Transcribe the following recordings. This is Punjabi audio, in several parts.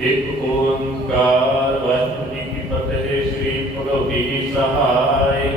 ਇੱਕ ਓੰਕਾਰ ਵਾਹਿਗੁਰੂ ਜੀ ਕੀ ਫਤਿਹ ਸ੍ਰੀ ਭਗਵਤੀ ਸਹਾਇ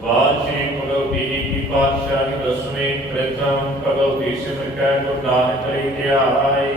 ਵਾਚੇ ਭਗਵਤੀ ਜੀ ਕੀ ਪਾਤਸ਼ਾਹੀ ਦਸਵੇਂ ਪ੍ਰਥਮ ਭਗਵਤੀ ਸਿਮਰ ਗੁਰਦਾਨ ਕਰੀ ਧਿਆਇ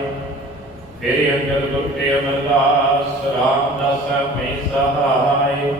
ਤੇਰੇ ਅੰਦਰ ਦੁਖੇ ਅਮਰਦਾਸ ਰਾਮਦਾਸ ਮੈਂ ਸਹਾਇ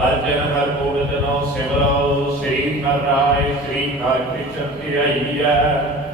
ਅਰਜਨ ਹਰ ਗੋਬਿੰਦ ਜਨੋ ਸਿਮਰੋ ਸ੍ਰੀ ਹਰਿ ਰਾਏ ਸ੍ਰੀ ਹਰਿ ਕ੍ਰਿਸ਼ਨ ਧਿਆਈਐ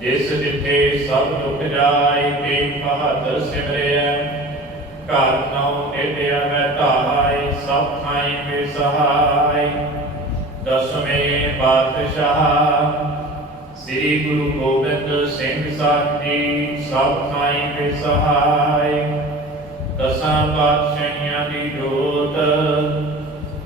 ਜਿਸ ਜਿਥੇ ਸਭ ਦੁਖ ਜਾਏ, ਤੇ ਬਹਾਦਰ ਸਿਮਰਿਐ ਘਰ ਨਉ ਏਦਿਆ ਮੈਂ ਧਾਇ ਸਭ ਥਾਈ ਮੇ ਸਹਾਇ ਦਸਵੇਂ ਪਾਤਸ਼ਾਹ ਸ੍ਰੀ ਗੁਰੂ ਗੋਬਿੰਦ ਸਿੰਘ ਸਾਹਿਬ ਜੀ, ਸਭ ਥਾਈ ਮੇ ਸਹਾਇ ਦਸਾਂ ਪਾਤਸ਼ਾਹੀਆਂ ਦੀ ਜੋਤ,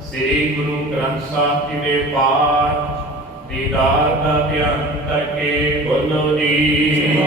ਸ੍ਰੀ ਗੁਰੂ ਗ੍ਰੰਥ ਸਾਹਿਬ ਜੀ ਦੇ ਪਾਠ ਦੀਦਾਰ ਦਾ ਧਿਆਨ ਕਰਕੇ ਬੋਲੋ ਜੀ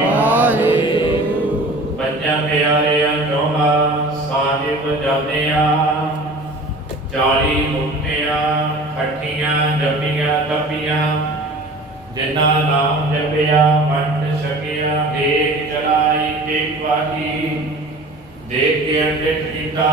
ਪੰਜਾਂ ਪਿਆਰਿਆਂ ਚੋਹਾਂ ਸਾਹਿਬ ਜਾਂਦਿਆਂ ਚਾਲੀ ਮੁਕਤਿਆਂ ਖੱਟੀਆਂ ਜਪੀਆਂ ਤਪੀਆਂ ਜਿਨ੍ਹਾਂ ਨਾਮ ਜਪਿਆ ਵੰਡ ਸਕਿਆ ਦੇਖ ਚਲਾਈ ਤੇ ਵਾਹੀ ਦੇਖ ਕੇ ਅੰਡਿਤ ਕੀਤਾ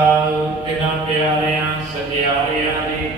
ਤਿਨਾਂ ਪਿਆਰਿਆਂ ਸਜਿਆਰਿਆਂ ਦੀ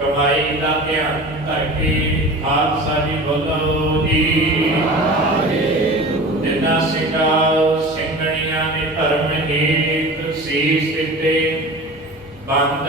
ਕਮਾਈ ਦਾ ਧਿਆਨ ਧਰਕੇ ਖਾਲਸਾ ਜੀ ਬੋਲੋ ਜੀ। ਜਿਨ੍ਹਾਂ ਸਿੰਘਾਂ ਸਿੰਘਣੀਆਂ ਨੇ ਧਰਮ ਹੀਤ ਸੀਸ ਦਿੱਤੇ। ਬੰਦ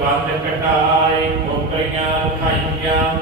ਬੰਦ ਕਟਾਏ ਮੁਕਰੀਆਂ ਖਾਈਆਂ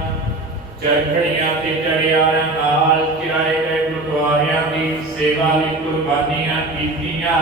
ਚਰਖੜੀਆਂ ਤੇ ਚੜਿਆਰਿਆਂ ਨਾਲ ਚਿਰਾਏ ਗਏ ਗੁਰਦੁਆਰਿਆਂ ਦੀ ਸੇਵਾ ਲਈ ਕੁਰਬਾਨੀਆਂ ਕੀਤੀਆਂ।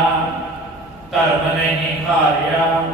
ਧਰਮ ਨਹੀਂ ਹਾਰਿਆ।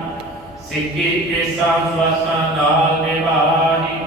ਸਿੱਖੀ ਕੇ ਸਾਸਵਾਸਾਂ ਨਾਲ ਨਿਭਾਹੀ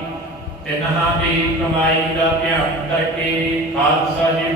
ਤਿਨਹਾਂ ਦੀ ਕਮਾਈ ਦਾ ਧਿਆਨ ਕਰਕੇ ਖਾਲਸਾ ਜੀ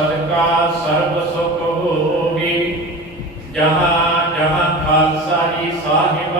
ਕਾ ਸਦਕਾ ਸਰਬ ਸੁਖ ਹੋਗੀ ਜਹਾਂ ਜਹਾਂ ਖਾਲਸਾ ਜੀ ਸਾਹਿਬ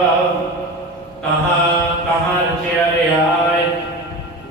ਤਹਾਂ ਤਹਾਂ ਰਚਿਆ ਰਿਆਇ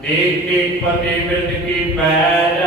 ਦੇਖ ਕੇ ਪਤੇ ਬਿਰਦ ਕੀ ਪੈਜ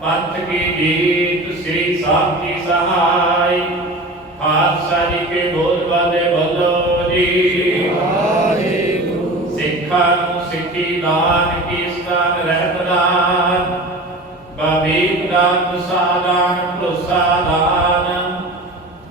ਪੰਥ ਕੀ ਜੀਤ ਸ੍ਰੀ ਸਾਹਿਬ ਕੀ ਸਹਾਈ ਖਾਲਸਾ ਜੀ ਕੇ ਬੋਲ ਬਾਲੇ ਬੋਲੋ ਜੀ ਸਿੱਖਾਂ ਨੂੰ ਸਿੱਖੀ ਦਾਨ ਕੀ ਸਤਾਨ ਰਹਿਤ ਦਾਨ ਬਵੀਕ ਦਾਨ ਸਾਦਾਨ ਭਰੋਸਾ ਦਾਨ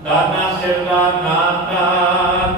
ਦਾਨਾ ਸਿਰਦਾਨ ਨਾਮ ਦਾਨ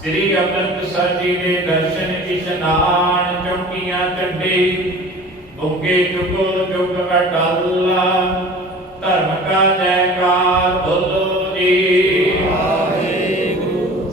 ਸ੍ਰੀ ਅੰਮ੍ਰਿਤਸਰ ਜੀ ਦੇ ਦਰਸ਼ਨ ਇਸ਼ਨਾਨ ਚੌਕੀਆਂ ਚੱਡੇ, ਬੁੱਗੇ ਚੁਗਲ ਚੁਗ ਅਟੱਲਾ ਧਰਮ ਕਾ ਜੈਕਾਰ ਬੋਲੋ ਜੀ।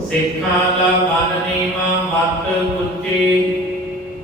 ਸਿੱਖਾਂ ਦਾ ਮਨ ਨੀਵਾ, ਮਤ ਉੱਚੀ।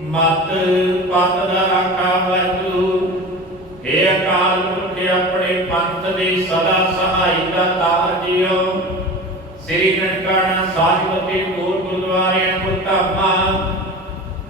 ਮਤ ਪਤ ਦਾ ਰਾਖਾ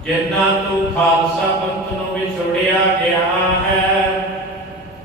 ਜਿਨ੍ਹਾਂ ਤੋਂ ਖਾਲਸਾ ਪੰਥ ਨੂੰ ਵਿਛੋੜਿਆ ਗਿਆ ਹੈ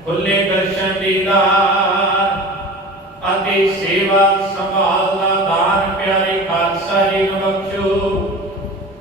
ਖੁੱਲੇ ਦਰਸ਼ਨ ਦੀਦਾਰ ਅਤੇ ਸੇਵਾ ਸੰਭਾਲ ਦਾ ਦਾਨ ਪਿਆਰੇ ਖਾਲਸਾ ਜੀ ਨੂੰ ਬਖਸ਼ੋ।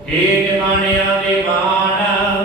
ਏ ਨਿਮਾਣਿਆਂ ਦੇ ਮਾਣ,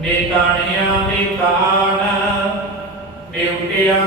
ਨੇਤਾਣਿਆਂ ਦੇ ਤਾਣ ਦੇਵਤਿਆਂ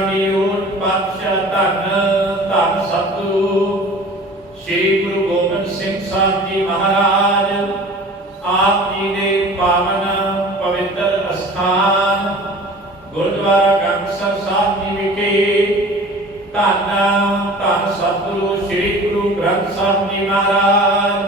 ਸਤਿਗੁਰੂ, ਸ੍ਰੀ ਗੁਰੂ ਗ੍ਰੰਥ ਸਾਹਿਬ ਜੀ ਮਹਾਰਾਜ,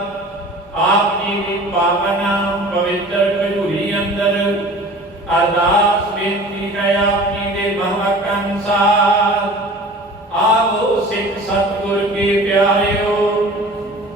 ਆਪ ਜੀ ਦੀ ਪਾਵਨ ਪਵਿੱਤਰ ਖਜੂਰੀ ਅੰਦਰ ਅਰਦਾਸ ਬੇਨਤੀ ਹੈ ਆਪ ਜੀ ਦੇ ਮਹਾਕ ਅਨੁਸਾਰ। ਆਵੋ ਸਿੱਖ ਸਤਿਗੁਰ ਕੇ ਪਿਆਰਿਓ,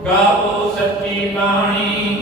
ਗਾਵੋ ਸੱਚੀ ਬਾਣੀ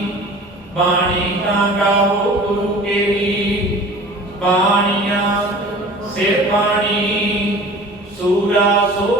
ਬਾਣੀ ਤਾਂ ਗਾਵੋ ਗੁਰੂ ਕੇਰੀ। ਬਾਣੀਆਂ ਸਿਰ ਬਾਣੀ, ਸੂਰਾ ਸੋ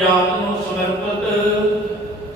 ਯਾਦ ਨੂੰ ਸਮਰਪਿਤ,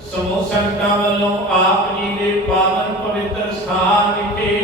ਸਮੂਹ ਸੰਗਤਾਂ ਵੱਲੋਂ ਆਪ ਜੀ ਦੇ ਪਾਵਨ ਪਵਿੱਤਰ ਸਥਾਨ ਵਿਖੇ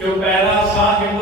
ਚੁਪਹਿਰਾ ਸਾਹਿਬ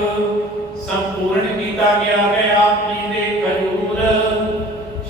ਸੰਪੂਰਨ ਕੀਤਾ ਗਿਆ ਹੈ, ਆਪ ਜੀ ਦੇ ਖਜੂਰ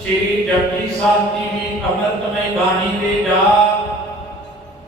ਸ਼੍ਰੀ ਜਪਜੀ ਸਾਹਿਬ ਜੀ ਦੀ ਅੰਮ੍ਰਿਤਮਈ ਬਾਣੀ ਦੇ ਜਾਪ,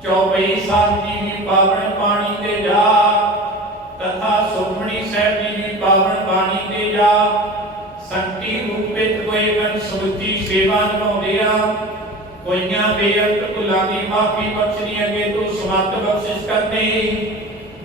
ਚੌਪਈ ਸਾਹਿਬ ਜੀ ਦੀ ਪਾਵਨ ਸੇਵਾ ਨਿਭਾਉਂਦੇ ਆ। ਕੋਈਆਂ ਬੇਅੰਤ ਭੁੱਲਾਂ ਦੀ ਮਾਫੀ ਬਖਸ਼ਣੀ ਅੱਗੇ ਤੂੰ ਸਮਤ ਬਖਸ਼ਿਸ਼ ਕਰਨੀ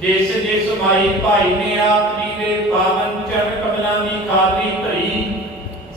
ਜਿਸ ਜਿਸ ਮਾਈ ਭਾਈ ਨੇ ਆਪ ਜੀ ਦੇ ਪਾਵਨ ਚਰਨ ਕਮਲਾਂ ਦੀ ਖਾਤਰੀ ਧਰੀ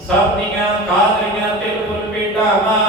ਸਭ ਦੀਆਂ ਖਾਤਰੀਆਂ ਤਿਲ ਫੁੱਲ ਭੇਟਾਵਾਂ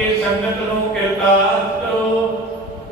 ਕੇ ਸੰਗਤ ਨੂੰ ਕਿਰਤਾਰਥ ਕਰੋ।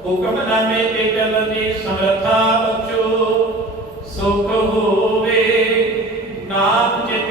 ਹੁਕਮਨਾਮੇ ਤੇ ਚੱਲਣ ਦੀ ਸਮਰੱਥਾ ਬਖਸ਼ੋ ਸੁਖ ਹੋਵੇ, ਨਾਮ ਚਿਤ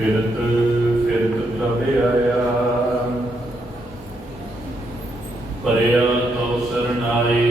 ਫਿਰਤ ਫਿਰਤ ਪ੍ਰਭ ਆਇਆ। ਪਰਿਆ ਤੋ ਸਰਨਾਏ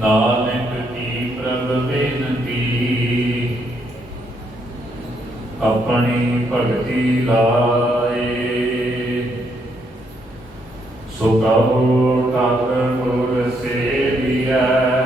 ਨਾਨਕ ਕੀ ਪ੍ਰਭ ਬੇਨਤੀ, ਆਪਣੀ ਭਗਤੀ ਲਾਏ। ਸੋ ਕਹੋ ਤਤ ਗੁਰ ਸੇਵੀਐ।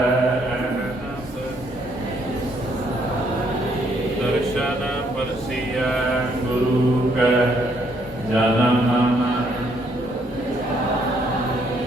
ਜਨਮ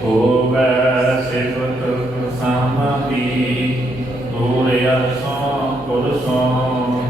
ਹੋਵੈ ਸਿਫਤ ਸਮਾਧੀ ਤੋਰੇ ਅਰਸੋਂ ਕੁਰਸੋਂ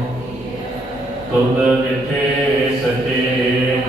ਤੁਧ ਵਿਠੇ ਸਚੇ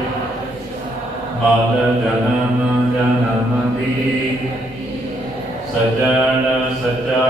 ਮਲ ਜਨਮ ਜਨਮ ਦੀ ਸਜਣ ਸਚਾ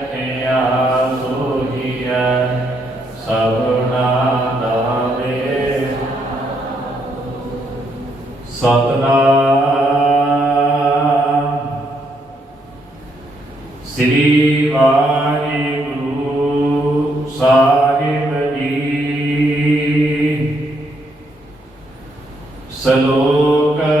Saloka.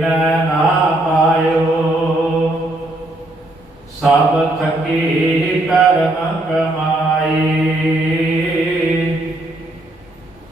ਨਾ ਪਾਇਓ। ਸਭ ਥਕੇ ਕਰਮ ਕਮਾਈ।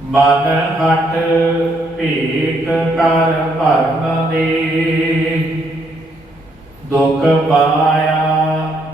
ਮਨ ਹਟ ਭੀਖ ਕਰ ਭਰਨ ਦੇ। ਦੁਖ ਪਾਇਆ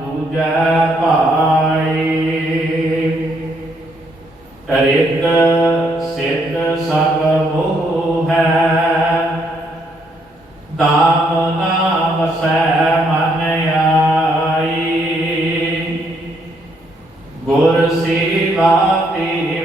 ਦੂਜੈ ਭਾਈ। ਰਿਤ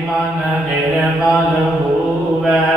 ਮਨ ਨਿਰਮਲ ਹੋਵੈ।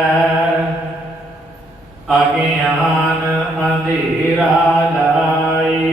ਅਗਿਆਨ ਅੰਧੇਰਾ ਲਾਈ।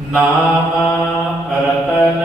ਨਾਮ ਰਤਨ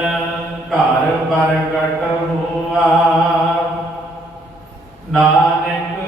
ਘਰ ਪ੍ਰਗਟ ਹੋਆ। ਨਾਨਕ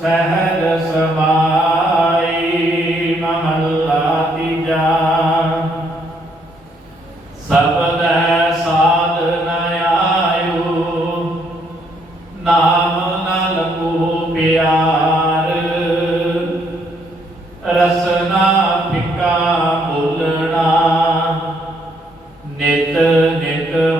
ਸਹਿਜ ਸਮਾਈ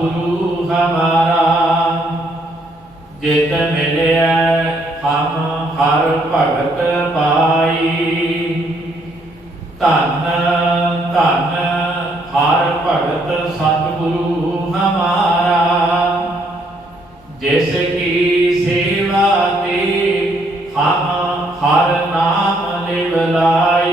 ਸਤਿਗੁਰੂ ਹਮਾਰਾ ਜਿਤ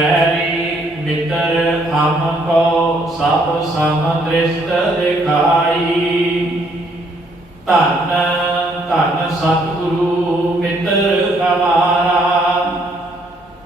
ਜਿਨ ਮਿੱਤਰ ਹਮ ਕੋ ਸਭ ਸਮ ਦ੍ਰਿਸ਼ਟ ਦਿਖਾਈ। ਧੰਨ ਧੰਨ ਸਤਿਗੁਰੂ ਮਿੱਤਰ ਹਮਾਰਾ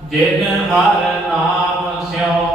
ਜਿਨ ਹਰ ਨਾਮ ਸਿਉ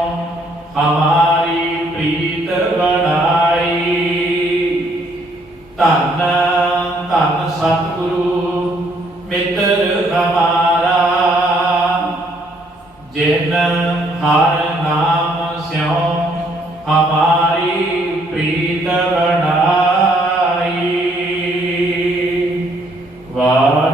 ਹਮਾਰੀ ਪ੍ਰੀਤ ਬਣਾਈ। ਧੰਨ ਧੰਨ ਸਤਿਗੁਰੂ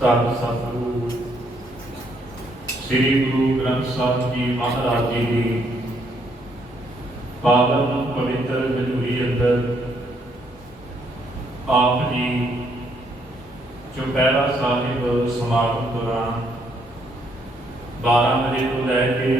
ਧੰਨ ਸਤਿਗੁਰੂ, ਸ੍ਰੀ ਗੁਰੂ ਗ੍ਰੰਥ ਸਾਹਿਬ ਜੀ ਮਹਾਰਾਜ ਜੀ ਦੀ ਪਾਵਨ ਪਵਿੱਤਰ ਹਜ਼ੂਰੀ ਅੰਦਰ ਆਪ ਜੀ ਚੁਪਹਿਰਾ ਸਾਹਿਬ ਸਮਾਗਮ ਦੌਰਾਨ 12 ਵਜੇ ਤੋਂ ਲੈ ਕੇ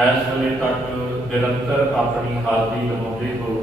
ਇਸ ਵੇਲੇ ਤੱਕ ਨਿਰੰਤਰ ਆਪਣੀ ਹਾਜ਼ਰੀ ਲਗਾਉਂਦੇ ਹੋ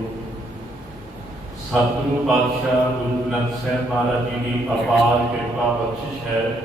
ਸਤਿਗੁਰੂ ਪਾਤਸ਼ਾਹ, ਗੁਰੂ ਗ੍ਰੰਥ ਸਾਹਿਬ ਮਹਾਰਾਜ ਜੀ ਦੀ ਅਪਾਰ ਕਿਰਪਾ ਬਖਸ਼ਿਸ਼ ਹੈ।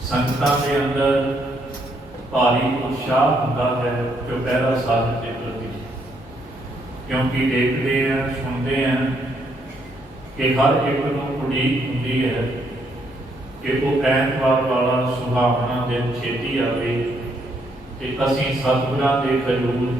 ਸੰਗਤਾਂ ਦੇ ਅੰਦਰ ਭਾਰੀ ਉਤਸ਼ਾਹ ਹੁੰਦਾ ਹੈ ਚੁਪਹਿਰਾ ਸਾਹਿਬ ਦੇ ਪ੍ਰਤੀ। ਕਿਉਂਕਿ ਦੇਖਦੇ ਆ, ਸੁਣਦੇ ਆ ਕਿ ਹਰ ਇੱਕ ਨੂੰ ਉਡੀਕ ਹੁੰਦੀ ਹੈ ਕਿ ਉਹ ਐਤਵਾਰ ਵਾਲਾ ਸੁਹਾਵਣਾ ਦਿਨ ਛੇਤੀ ਆਵੇ ਤੇ ਅਸੀਂ ਸਤਿਗੁਰਾਂ ਦੇ ਖਜੂਰ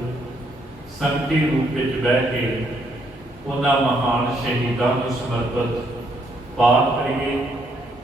ਸੰਗਤੀ ਰੂਪ ਵਿੱਚ ਬਹਿ ਕੇ ਉਹਨਾਂ ਮਹਾਨ ਸ਼ਹੀਦਾਂ ਨੂੰ ਸਮਰਪਿਤ ਪਾਠ ਕਰੀਏ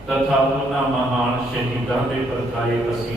ਤਥਾ ਉਹਨਾਂ ਮਹਾਨ ਸ਼ਹੀਦਾਂ ਦੇ ਪਰਖਾਏ ਅਸੀਂ,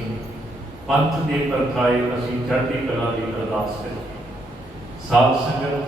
ਪੰਥ ਦੇ ਪਰਖਾਏ ਅਸੀਂ ਚੜ੍ਹਦੀ ਕਲਾ ਦੀ ਅਰਦਾਸ ਕਰੀਏ। ਸਾਧ ਸੰਗਤ,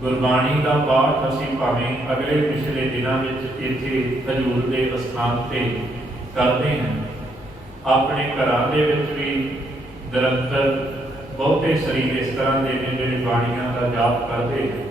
ਗੁਰਬਾਣੀ ਦਾ ਪਾਠ ਅਸੀਂ ਭਾਵੇਂ ਅਗਲੇ ਪਿਛਲੇ ਦਿਨਾਂ ਵਿੱਚ ਇੱਥੇ ਹਜੂਰ ਦੇ ਅਸਥਾਨ ਤੇ ਕਰਦੇ ਹਾਂ। ਆਪਣੇ ਘਰਾਂ ਦੇ ਵਿੱਚ ਵੀ ਨਿਰੰਤਰ ਬਹੁਤੇ ਸਰੀਰ ਇਸ ਤਰ੍ਹਾਂ ਦੇ ਨੇ ਜਿਹੜੇ ਬਾਣੀਆਂ ਦਾ ਜਾਪ ਕਰਦੇ ਹਨ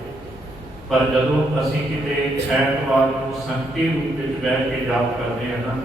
ਪਰ ਜਦੋਂ ਅਸੀਂ ਕਿਤੇ ਐਤਵਾਰ ਨੂੰ ਸੰਤੀ ਰੂਪ ਵਿੱਚ ਬਹਿ ਕੇ ਜਾਪ ਕਰਦੇ ਹਾਂ ਨਾ,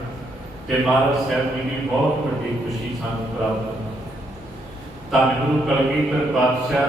ਤੇ ਮਹਾਰਾਜ ਸਾਹਿਬ ਜੀ ਦੀ ਬਹੁਤ ਵੱਡੀ ਖੁਸ਼ੀ ਸਾਨੂੰ ਪ੍ਰਾਪਤ ਹੁੰਦੀ ਤਾਂ ਗੁਰੂ ਕਲਗੀਧਰ ਪਾਤਸ਼ਾਹ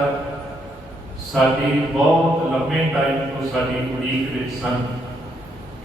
ਸਾਡੀ ਬਹੁਤ ਲੰਮੇ ਟਾਈਮ ਤੋਂ ਸਾਡੀ ਉਡੀਕ ਵਿੱਚ ਸਨ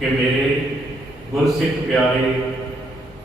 ਕਿ ਮੇਰੇ ਗੁਰਸਿੱਖ ਪਿਆਰੇ,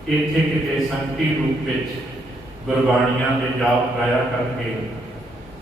ਇੱਥੇ ਕਿਤੇ ਸੰਤੀ ਰੂਪ ਵਿੱਚ ਗੁਰਬਾਣੀਆਂ ਦੇ ਜਾਪ ਗਾਇਆ ਕਰਕੇ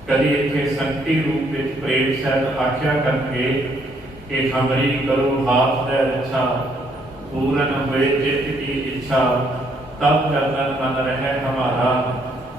ਕਦੀ ਇੱਥੇ ਸੰਤੀ ਰੂਪ ਵਿੱਚ ਪ੍ਰੇਮ ਸਾਹਿਬ ਆਖਿਆ ਕਰਕੇ ਕਿ ਹਮਰੀ ਕਰੋ ਹਾਥ ਦੇ ਰੱਛਾ ਪੂਰਨ ਹੋਏ ਚਿੱਤ ਕੀ ਇੱਛਾ, ਤਬ ਚਰਨ ਮਨ ਰਹੇ ਹਮਾਰਾ,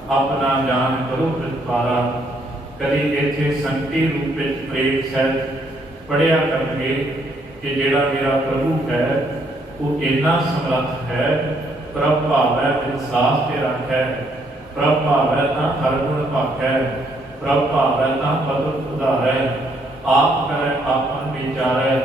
ਆਪਣਾ ਜਾਨ ਕਰੋ ਪ੍ਰਤਪਾਰਾ। ਕਦੀ ਇੱਥੇ ਸੰਤੀ ਰੂਪ ਵਿੱਚ ਪ੍ਰੇਮ ਸਾਹਿਬ ਪੜਿਆ ਕਰਕੇ ਕਿ ਜਿਹੜਾ ਮੇਰਾ ਪ੍ਰਭੂ ਹੈ, ਉਹ ਇੰਨਾ ਸਮਰੱਥ ਹੈ, ਪ੍ਰਭ ਭਾਵੈ ਵਿਸਾਸ ਤੇ ਰੱਖੈ, ਪ੍ਰਭ ਭਾਵੈ ਤਾਂ ਹਰ ਗੁਣ ਭਾਖੈ ਪ੍ਰਭ ਭਾਵੈ ਤਾਂ ਪਦ ਉਧਾਰੈ, ਆਪ ਕਰੈ, ਆਪਨ ਵਿਚਾਰੈ,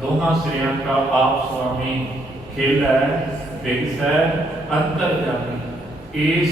ਦੋਹਾਂ ਸ੍ਰੀਆਂ ਕਾ ਆਪ ਸੁਆਮੀ, ਖੇਲੈ ਬਿਗਸੈ ਅੰਤਰ ਜਾਮੀ। ਇਸ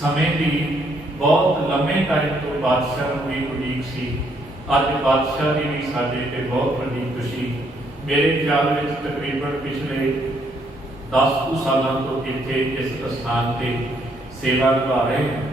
ਸਮੇਂ ਦੀ ਬਹੁਤ ਲੰਮੇ ਟਾਈਮ ਤੋਂ ਬਾਦਸ਼ਾਹ ਨੂੰ ਵੀ ਉਡੀਕ ਸੀ। ਅੱਜ ਬਾਦਸ਼ਾਹ ਦੀ ਵੀ ਸਾਡੇ ਤੇ ਬਹੁਤ ਵੱਡੀ ਖੁਸ਼ੀ। ਮੇਰੇ ਖਿਆਲ ਵਿੱਚ ਤਕਰੀਬਨ ਪਿਛਲੇ 10 ਸਾਲਾਂ ਤੋਂ ਇੱਥੇ ਇਸ ਸਥਾਨ ਤੇ ਸੇਵਾ ਨਿਭਾ ਰਹੇ ਹਾਂ।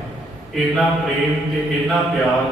ਇੰਨਾ ਪ੍ਰੇਮ ਤੇ ਇੰਨਾ ਪਿਆਰ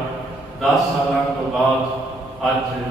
10 ਸਾਲਾਂ ਤੋਂ ਬਾਅਦ ਅੱਜ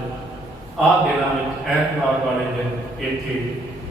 ਆਹ ਦਿਨਾਂ ਵਿੱਚ ਐਤਵਾਰ ਵਾਲੇ ਦਿਨ ਇੱਥੇ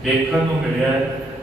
ਦੇਖਣ ਨੂੰ ਮਿਲਿਆ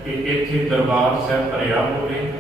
ਕਿ ਇੱਥੇ ਦਰਬਾਰ ਸਾਹਿਬ ਭਰਿਆ ਹੋਵੇ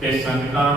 ਤੇ ਸੰਗਤਾਂ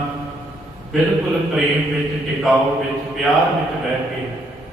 ਬਿਲਕੁਲ ਪ੍ਰੇਮ ਵਿੱਚ ਟਿਕਾਉ ਵਿੱਚ, ਪਿਆਰ ਵਿੱਚ ਬਹਿ ਕੇ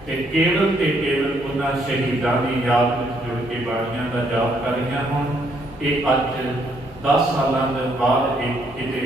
ਤੇ ਕੇਵਲ ਤੇ ਕੇਵਲ ਉਹਨਾਂ ਸ਼ਹੀਦਾਂ ਦੀ ਯਾਦ ਵਿੱਚ ਜੁੜ ਕੇ ਬਾਣੀਆਂ ਦਾ ਜਾਪ ਕਰ ਰਹੀਆਂ ਹੋਣ। ਇਹ ਅੱਜ 10 ਸਾਲਾਂ ਦੇ ਬਾਅਦ ਇਹ ਕਿਤੇ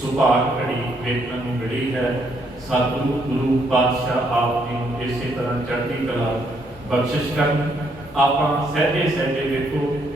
ਸੁਭਾਗ ਘੜੀ ਵੇਖਣ ਨੂੰ ਮਿਲੀ ਹੈ। ਸਤਿਗੁਰੂ, ਗੁਰੂ, ਪਾਤਸ਼ਾਹ ਆਪ ਜੀ ਨੂੰ ਇਸੇ ਤਰ੍ਹਾਂ ਚੜ੍ਹਦੀ ਕਲਾ ਬਖਸ਼ਿਸ਼ ਕਰਨ। ਆਪਾਂ ਸਹਿਜੇ ਸਹਿਜੇ ਵੇਖੋ।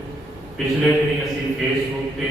ਪਿਛਲੇ ਦਿਨੀ ਅਸੀਂ ਫੇਸਬੁੱਕ ਤੇ,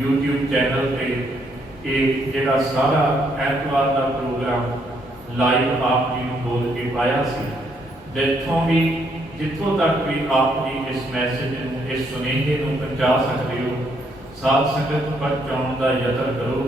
YouTube ਚੈਨਲ ਤੇ ਇਹ ਜਿਹੜਾ ਸਾਰਾ ਐਤਵਾਰ ਦਾ ਪ੍ਰੋਗਰਾਮ ਲਾਈਵ ਆਪ ਜੀ ਨੂੰ ਬੋਲ ਕੇ ਪਾਇਆ ਸੀ। ਜਿੱਥੋਂ ਵੀ ਜਿੱਥੋਂ ਤੱਕ ਵੀ ਆਪ ਜੀ ਇਸ ਮੈਸੇਜ ਨੂੰ, ਇਸ ਸੁਨੇਹੇ ਨੂੰ ਪਹੁੰਚਾ ਸਕਦੇ ਹੋ ਸਾਧ ਸੰਗਤ ਪਹੁੰਚਾਉਣ ਦਾ ਯਤਨ ਕਰੋ,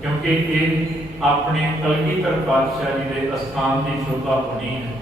ਕਿਉਂਕਿ ਇਹ ਆਪਣੇ ਕਲਗੀਧਰ ਪਾਤਸ਼ਾਹ ਜੀ ਦੇ ਅਸਥਾਨ ਦੀ ਸ਼ੋਭਾ ਹੋਣੀ ਹੈ।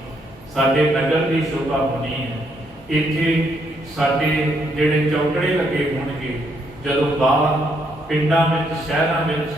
ਸਾਡੇ ਨਗਰ ਦੀ ਸ਼ੋਭਾ ਹੋਣੀ ਹੈ। ਇੱਥੇ ਸਾਡੇ ਜਿਹੜੇ ਚੌਕੜੇ ਲੱਗੇ ਹੋਣਗੇ, ਜਦੋਂ ਬਾਹਰ ਪਿੰਡਾਂ ਵਿੱਚ, ਸ਼ਹਿਰਾਂ ਵਿੱਚ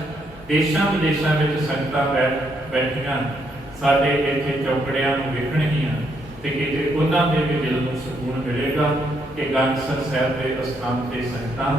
ਦੇਸ਼ਾਂ ਵਿਦੇਸ਼ਾਂ ਵਿੱਚ ਸੰਗਤਾਂ ਬੈਠ ਬੈਠੀਆਂ, ਸਾਡੇ ਇੱਥੇ ਚੌਕੜਿਆਂ ਨੂੰ ਵੇਖਣਗੀਆਂ, ਤੇ ਕਿਤੇ ਉਹਨਾਂ ਦੇ ਵੀ ਦਿਲ ਨੂੰ ਸਕੂਨ ਮਿਲੇਗਾ ਕਿ ਗੰਗਸਰ ਸਾਹਿਬ ਦੇ ਅਸਥਾਨ ਤੇ ਸੰਗਤਾਂ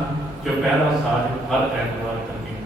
ਚੁਪਹਿਰਾ ਸਾਹਿਬ ਹਰ ਐਤਵਾਰ ਕਰਦੀਆਂ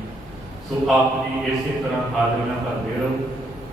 ਸੋ ਆਪ ਜੀ ਇਸੇ ਤਰ੍ਹਾਂ ਹਾਜ਼ਰੀਆਂ ਭਰਦੇ ਰਹੋ,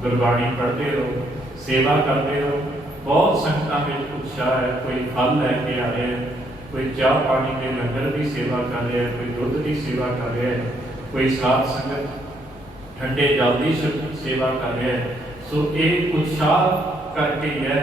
ਗੁਰਬਾਣੀ ਪੜ੍ਹਦੇ ਰਹੋ, ਸੇਵਾ ਕਰਦੇ ਰਹੋ। ਬਹੁਤ ਸੰਗਤਾਂ ਵਿੱਚ ਉਤਸ਼ਾਹ ਹੈ, ਕੋਈ ਫਲ ਲੈ ਕੇ ਆ ਰਿਹਾ ਕੋਈ ਚਾਹ ਪਾਣੀ ਦੇ ਲੰਗਰ ਦੀ ਸੇਵਾ ਕਰ ਰਿਹਾ ਕੋਈ ਦੁੱਧ ਦੀ ਸੇਵਾ ਕਰ ਰਿਹਾ ਕੋਈ ਸਾਧ ਸੰਗਤ ਠੰਡੇ ਜਲ ਦੀ ਸ਼- ਸੇਵਾ ਕਰ ਰਿਹਾ ਸੋ ਇਹ ਉਤਸ਼ਾਹ ਕਰਕੇ ਹੈ,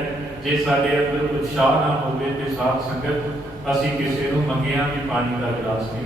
ਜੇ ਸਾਡੇ ਅੰਦਰ ਉਤਸ਼ਾਹ ਨਾ ਹੋਵੇ ਤੇ ਸਾਧ ਸੰਗਤ ਅਸੀਂ ਕਿਸੇ ਨੂੰ ਮੰਗਿਆ ਵੀ ਪਾਣੀ ਦਾ ਗਲਾਸ ਨਹੀਂ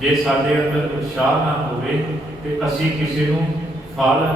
ਜੇ ਸਾਡੇ ਅੰਦਰ ਉਤਸ਼ਾਹ ਨਾ ਹੋਵੇ ਤੇ ਅਸੀਂ ਕਿਸੇ ਨੂੰ ਫਲ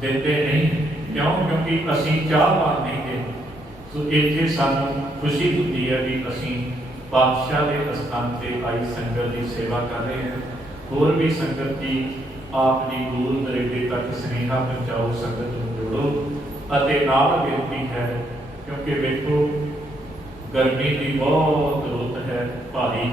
ਦਿੰਦੇ ਨਹੀਂ। ਕਿਉਂ? ਕਿਉਂਕਿ ਅਸੀਂ ਚਾਹਵਾਨ ਨਹੀਂ ਦੇ ਸੋ ਇੱਥੇ ਸਾਨੂੰ ਖੁਸ਼ੀ ਹੁੰਦੀ ਹੈ ਵੀ ਅਸੀਂ ਪਾਤਸ਼ਾਹ ਦੇ ਅਸਥਾਨ ਤੇ ਆਈ ਸੰਗਤ ਦੀ ਸੇਵਾ ਕਰ ਰਹੇ ਹਾਂ। ਹੋਰ ਵੀ ਸੰਗਤ ਦੀ ਆਪ ਦੀ ਦੂਰ ਦਰੇਡੇ ਤੱਕ ਸਨੇਹਾ ਪਹੁੰਚਾਓ, ਸੰਗਤ ਨੂੰ ਜੋੜੋ। ਅਤੇ ਨਾਲ ਬੇਨਤੀ ਹੈ, ਕਿਉਂਕਿ ਵੇਖੋ, ਗਰਮੀ ਦੀ ਬਹੁਤ ਰੁੱਤ ਹੈ, ਭਾਰੀ।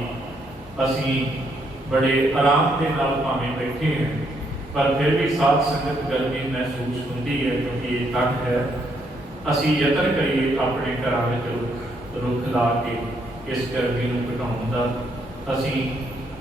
ਅਸੀਂ ਬੜੇ ਆਰਾਮ ਦੇ ਨਾਲ ਭਾਵੇਂ ਬੈਠੇ ਹਾਂ, ਪਰ ਫਿਰ ਵੀ ਸਾਥ ਸੰਗਤ ਗਰਮੀ ਮਹਿਸੂਸ ਹੁੰਦੀ ਹੈ ਕਿਉਂਕਿ ਇਹ ਤੰਗ ਹੈ। ਅਸੀਂ ਯਤਨ ਕਰੀਏ ਆਪਣੇ ਘਰਾਂ ਵਿੱਚ ਰੁੱਖ ਰੁੱਖ ਲਾ ਕੇ ਇਸ ਗਰਮੀ ਨੂੰ ਘਟਾਉਣ ਦਾ। ਅਸੀਂ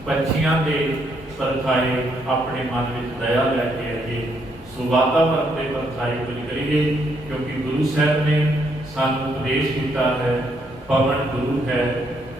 ਪੰਛੀਆਂ ਦੇ ਪਰਖਾਏ ਆਪਣੇ ਮਨ ਵਿੱਚ ਦਇਆ ਲੈ ਕੇ ਆਈਏ ਸੋ ਵਾਤਾਵਰਣ ਦੇ ਪਰਥਾਏ ਕੁਝ ਕਰੀਏ, ਕਿਉਂਕਿ ਗੁਰੂ ਸਾਹਿਬ ਨੇ ਸਾਨੂੰ ਉਪਦੇਸ਼ ਦਿੱਤਾ ਹੈ, ਪਵਨ ਗੁਰੂ ਹੈ,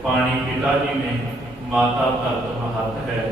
ਪਾਣੀ ਪਿਤਾ ਜੀ ਨੇ ਮਾਤਾ ਧਰਤ ਮਹੱਤ ਹੈ।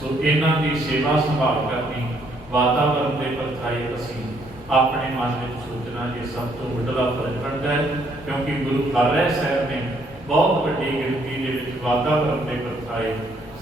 ਸੋ ਇਹਨਾਂ ਦੀ ਸੇਵਾ ਸੰਭਾਲ ਕਰਨੀ ਵਾਤਾਵਰਣ ਦੇ ਪਰਥਾਏ ਅਸੀਂ ਆਪਣੇ ਮਨ ਵਿੱਚ ਸੋਚਣਾ, ਇਹ ਸਭ ਤੋਂ ਵੱਡਾ ਫਰਜ਼ ਬਣਦਾ ਹੈ, ਕਿਉਂਕਿ ਗੁਰੂ ਹਰਿ ਸਾਹਿਬ ਨੇ ਬਹੁਤ ਵੱਡੀ ਗਿਣਤੀ ਦੇ ਵਿੱਚ ਵਾਤਾਵਰਣ ਦੇ ਪਰਥਾਏ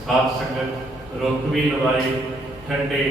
ਸਾਧ ਸੰਗਤ, ਰੁੱਖ ਵੀ ਲਵਾਏ, ਠੰਡੇ,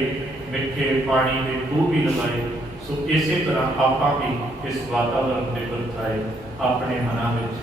ਮਿੱਠੇ ਪਾਣੀ ਦੇ ਖੂਹ ਵੀ ਲਵਾਏ। ਸੋ ਇਸੇ ਤਰ੍ਹਾਂ ਆਪਾਂ ਵੀ ਇਸ ਵਾਤਾਵਰਣ ਦੇ ਪਰਥਾਏ ਆਪਣੇ ਮਨਾਂ ਵਿੱਚ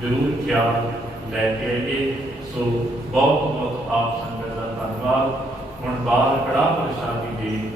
ਜ਼ਰੂਰ ਖਿਆਲ ਲੈ ਕੇ ਆਈਏ। ਸੋ ਬਹੁਤ ਬਹੁਤ ਆਪ ਸੰਗਤ ਦਾ ਧੰਨਵਾਦ। ਹੁਣ ਬਾਹਰ ਕੜਾ ਪ੍ਰਸ਼ਾਦੀ ਦੇ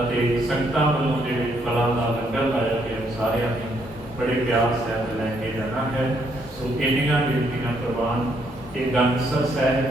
ਅਤੇ ਸੰਗਤਾਂ ਵੱਲੋਂ ਜਿਹੜੇ ਕਲਾ ਦਾ ਲੰਗਰ ਲਾਇਆ ਗਿਆ ਸਾਰਿਆਂ ਨੇ ਬੜੇ ਪਿਆਰ ਸਹਿਤ ਲੈ ਕੇ ਜਾਣਾ ਹੈ। ਸੋ ਇੰਨੀਆਂ ਬੇਨਤੀਆਂ ਪ੍ਰਵਾਨ ਇਹ ਗੰਗਸਰ ਸਾਹਿਬ,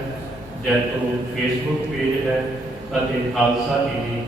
ਜੈਤੋ ਫੇਸਬੁੱਕ ਪੇਜ ਹੈ ਅਤੇ ਖਾਲਸਾ ਟੀਵੀ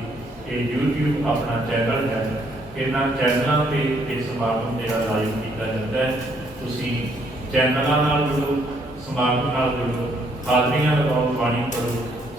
ਇਹ YouTube ਆਪਣਾ ਚੈਨਲ ਹੈ। ਇਹਨਾਂ ਚੈਨਲਾਂ ਤੇ ਇਹ ਸਮਾਗਮ ਜਿਹੜਾ ਲਾਈਵ ਕੀਤਾ ਜਾਂਦਾ ਹੈ। ਤੁਸੀਂ ਚੈਨਲਾਂ ਨਾਲ ਜੁੜੋ। ਸਮਾਗਮ ਨਾਲ ਜੁੜੋ। ਹਾਜ਼ਰੀਆਂ ਲਗਾਓ, ਬਾਣੀ ਪੜੋ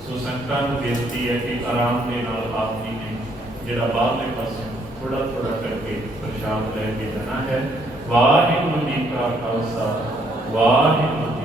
ਸੋ ਸੰਗਤਾਂ ਨੂੰ ਬੇਨਤੀ ਹੈ ਕਿ ਆਰਾਮ ਦੇ ਨਾਲ ਆਪ ਜੀ ਨੇ ਜਿਹੜਾ ਬਾਹਰਲੇ ਪਾਸੇ ਥੋੜਾ ਥੋੜਾ ਕਰਕੇ ਪ੍ਰਸ਼ਾਦ ਲੈ ਕੇ ਜਾਣਾ ਹੈ। ਵਾਹਿਗੁਰੂ ਜੀ ਕਾ ਖਾਲਸਾ, ਵਾਹਿਗੁਰੂ